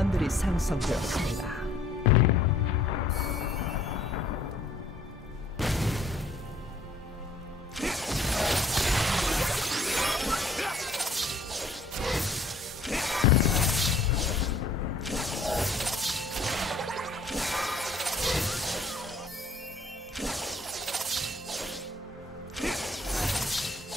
미니언들이 생성되었습니다.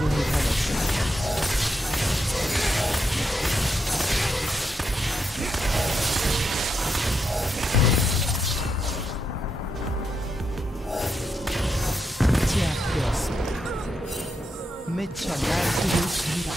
아군이 당했습니다. 제압되었습니다. 미쳐 날뛰고 있습니다.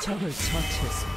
적을 처치했습니다.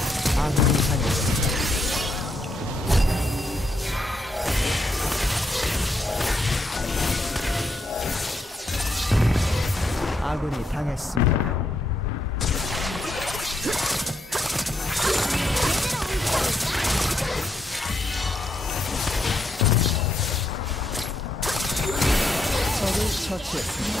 처치했습니다.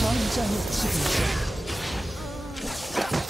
전장의 지배자.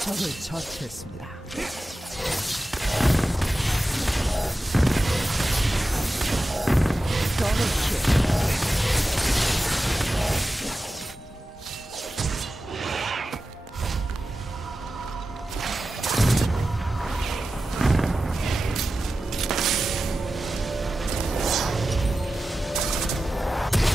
적을 처치했습니다. 더블 킬.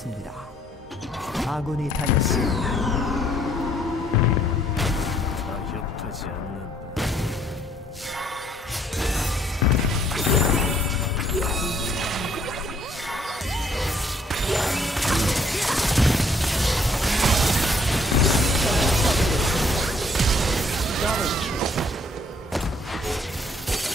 제압되었습니다. 아군이 당했습니다.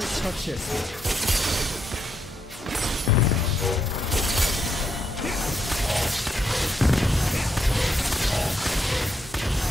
처치했습니다.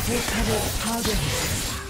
포탑을 파괴했습니다.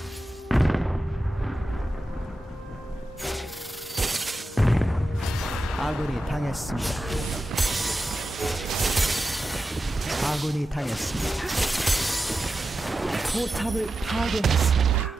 아군이 당했습니다. 아군이 당했습니다. 포탑을 파괴했습니다.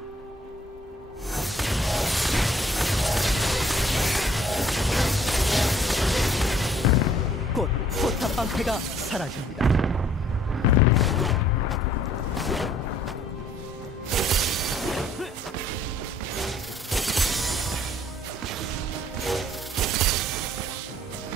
상태가 사라집니다.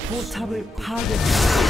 포탑을 파괴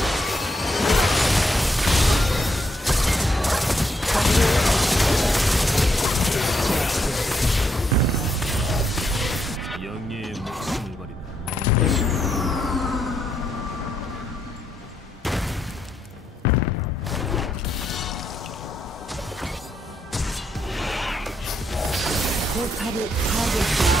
포탑을 파괴했습니다.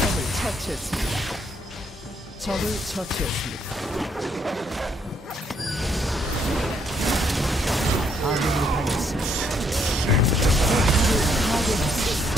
적을 처치했습니다. 적을 처치했습니다. 아군이 당했습니다. 포탑을 파괴했습니다.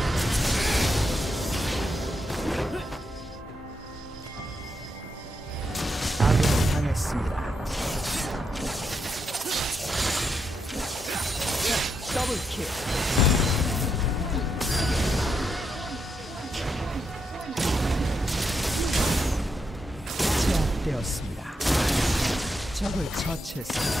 처치했습니다.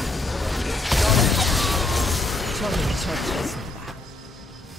적을 처치했습니다.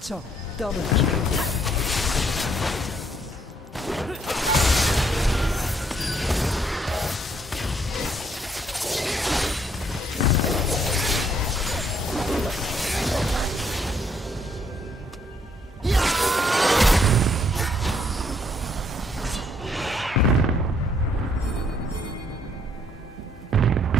적 더블 킬.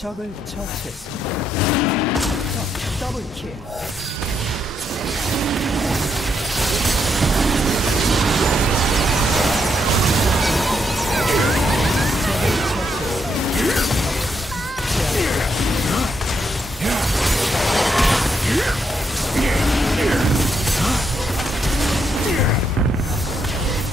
적을 처치했습니다. 적 더블킬.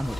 마무리.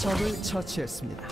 적을 처치했습니다.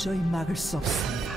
도저히 막을 수 없습니다.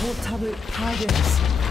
포탑을 파괴했습니다.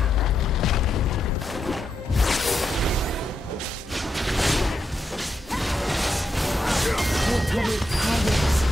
포탑을 파괴했습니다.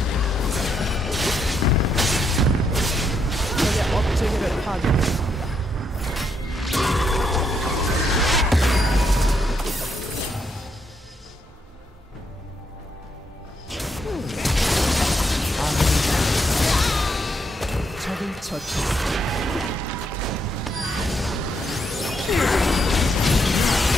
업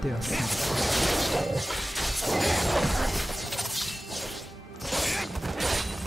되었습니다.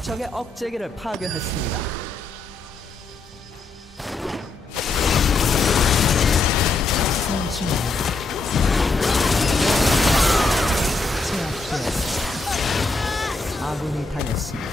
적의 억제기를 파괴했습니다. 아군이 당했습니다.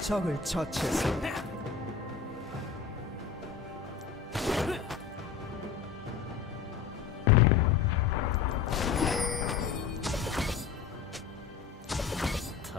적을 처치했습니다.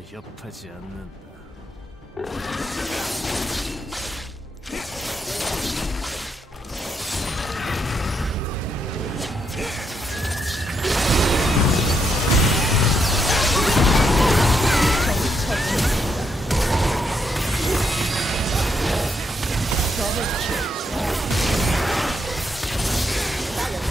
협하지 않는다.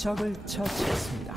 적을 처치했습니다.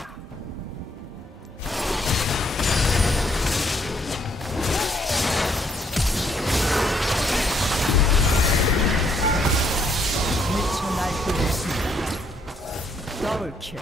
더블킬.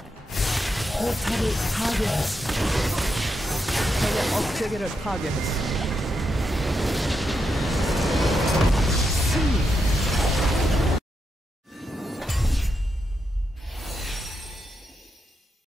포탑을 파괴했습니다. 적의 억제기를 파괴했습니다.